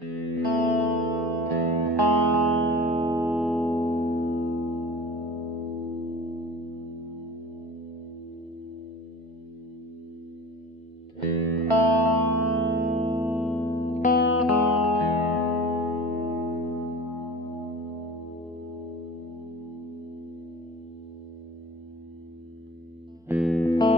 Bye.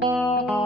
Música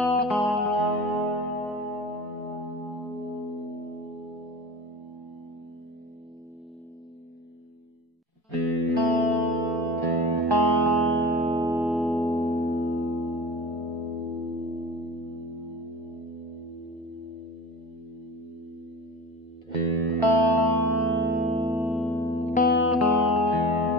Música